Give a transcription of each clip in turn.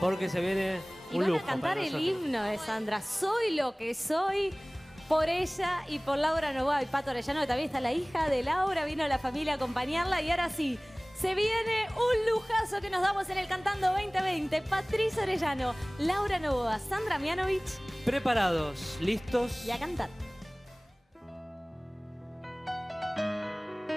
porque se viene Y un van lujo a cantar para el nosotros. himno de Sandra. Soy lo que soy por ella y por Laura Novoa y Pato Arellano, que también está la hija de Laura, vino la familia a acompañarla y ahora sí, se viene un lujazo que nos damos en el Cantando 2020. Patricia Arellano, Laura Novoa, Sandra Mianovich Preparados, listos. y a cantar.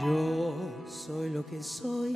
Yo soy lo que soy,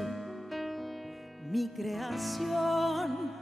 mi creación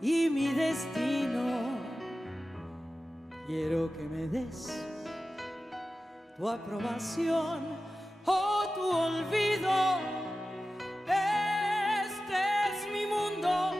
y mi destino. Quiero que me des tu aprobación o tu olvido. Este es mi mundo,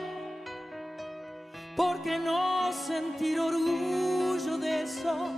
porque no sentir orgullo de eso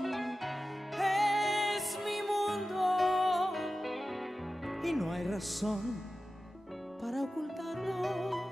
y no hay razón para ocultarlo.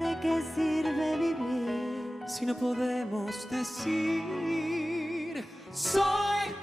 ¿De qué sirve vivir? Si no podemos decir, soy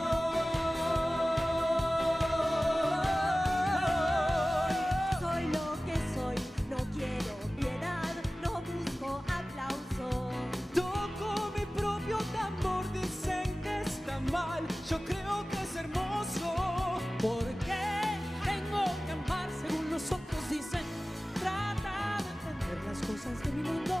cosas de mi mundo.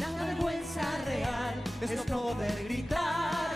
La vergüenza real es no poder gritar.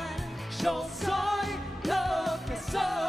Yo soy lo que soy.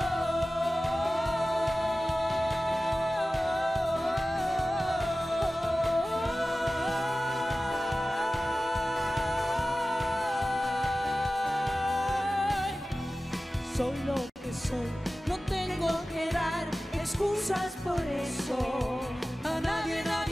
Soy lo que soy, no tengo que dar excusas por eso. A nadie, nadie,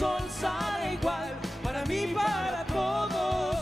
sol sale igual, para mí, para todos.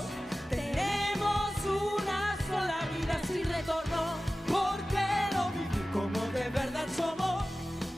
Tenemos una sola vida sin retorno, ¿por qué no vivir como de verdad somos?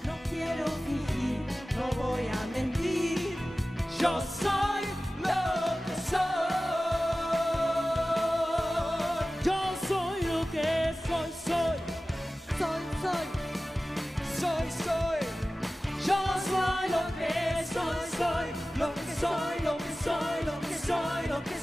No quiero fingir, no voy a mentir, yo soy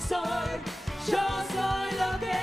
soy. Yo soy lo que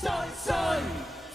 soy, soy.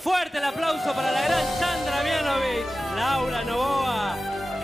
Fuerte el aplauso para la gran Sandra Mianovich, Laura Novoa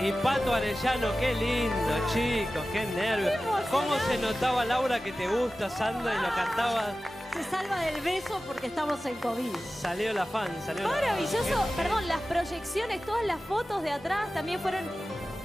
y Pato Arellano. Qué lindo, chicos, qué nervios. ¿Cómo se notaba, Laura, que te gusta Sandra y lo cantabas? se salva del beso porque estamos en COVID. Salió la fan, salió la fan. Maravilloso, perdón, las proyecciones, todas las fotos de atrás también fueron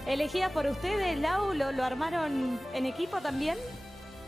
elegidas por ustedes. Lau, ¿lo, lo armaron en equipo también?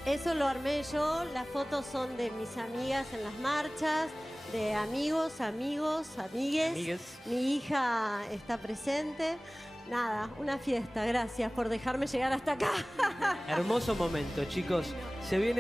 Eso lo armé yo, las fotos son de mis amigas en las marchas, de amigos, amigos, amigues. Amigues. Mi hija está presente. Nada, una fiesta, gracias por dejarme llegar hasta acá. Hermoso momento, chicos. Se viene